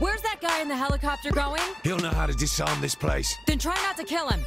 Where's that guy in the helicopter going? He'll know how to disarm this place. Then try not to kill him.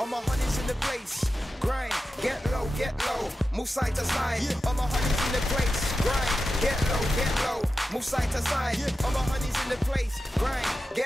All my honeys in the place, grind, get low, get low, move side to side. All my honeys in the place, grind, get low, get low, move side to side. All my honeys in the place, grind, get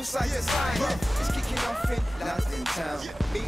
side to side. It's kicking off in London town. Me